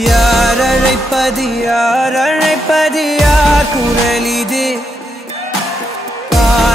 யார் அழைப்பது யார் அழைப்பது யார்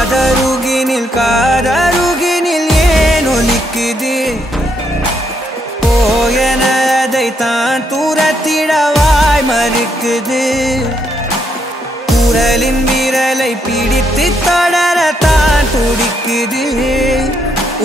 காதருகினில் காதரு அதை தான் தூரத்திடவாய் மறுக்குது. குரலின் விரலை பிடித்து தொடரத்தான் துடிக்குது.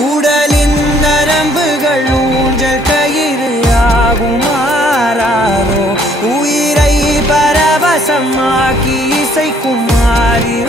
உடலின் நரம்புகள் ஊஞ்சல் கயிறு ஆகும் மாறாரோ உயிரை பரவசமாக்கி இசைக்கும் மாறி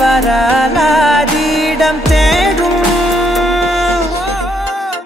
மனமுலாவி தேடும்.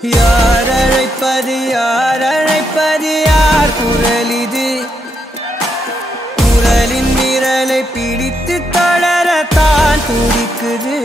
யார் அழைப்பது யார் அழைப்பது யார் குரல் இது? குரலின் விரலை பிடித்து தளரத்தான் துடிக்குது.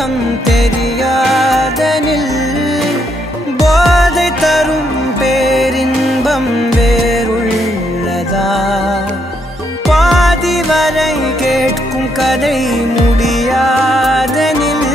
போகும் தெரியாதனில் போதை தரும் பேரின்பம் வேறுள்ளதா? பாதி வரை கேட்கும் கதை முடியாதனில்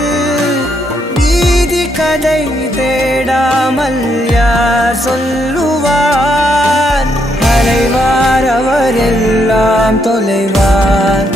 வீதி கதை தேடாமல் யார் சொல்லுவார்? அலைவார் அவர் எல்லாம் தொலைவார்.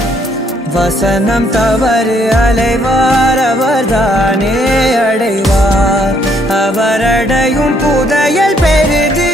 வசனம் தவறு அலைவார் அவர்தானே அடைவார். அவரடையும் புதையல் பெரிது.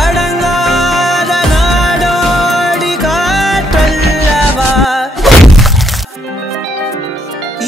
அடங்காத நாடோடி காற்றல்லவா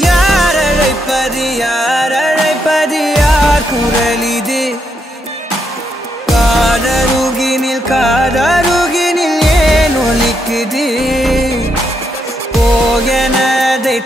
யார் அழைப்பது யார் அழைப்பது யார் குரல் இது? காதருகினில் காதருகினில் ஏன் ஒலிக்குது?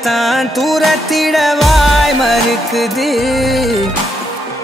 தான் தூரத்திடவாய் மறுக்குது.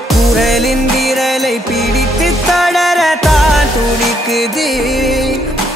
குரலின் விரலை பிடித்து தொடர தான் துடிக்குது.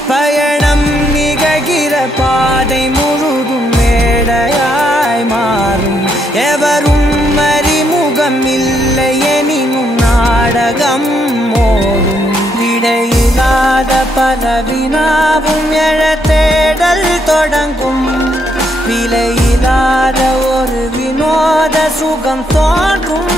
பயணம் நிகழ்கிற பாதை முழுதும் மேடையாய் மாறும். எவரும் அறிமுகம் இல்லை எனினும் நாடகம் ஓடும். இடையில்லாத பல வினாவும் எழ தேடல் தொடங்கும். விலை விலையில்லாத ஒரு வினோத சுகம் தோன்றும்.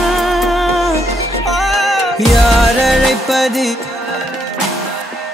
யார் அழைப்பது?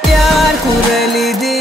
யார் குரல் இது?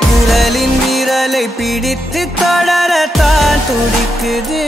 குரலின் விரலை பிடித்து தொடரத்தான் துடிக்குது.